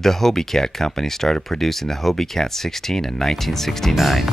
The Hobie Cat Company started producing the Hobie Cat 16 in 1969.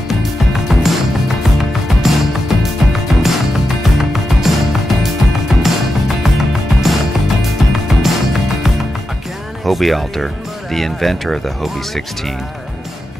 Hobie Alter, the inventor of the Hobie 16,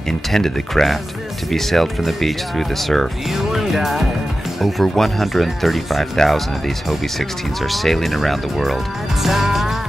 intended the craft to be sailed from the beach through the surf. Over 135,000 of these Hobie 16s are sailing around the world.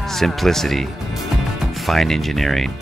Simplicity, fine engineering.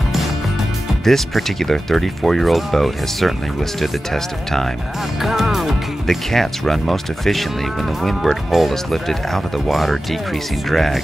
This particular 34 year old boat has certainly withstood the test of time. The cats run most efficiently when the windward hull is lifted out of the water, decreasing drag.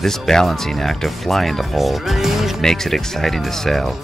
This balancing act of flying the hull makes it exciting to sail.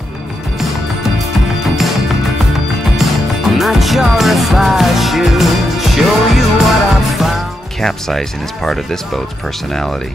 I'm not sure if I should show you what I found. Capsizing is part of this boat's personality.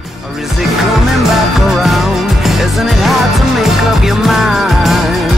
Isn't it hard to make up your mind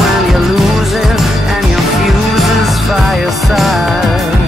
when you're losing and your fuse is fireside?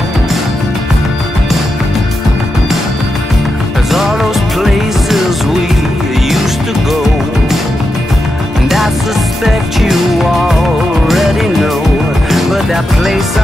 There's all those places we used to go, and I suspect you already know. But that place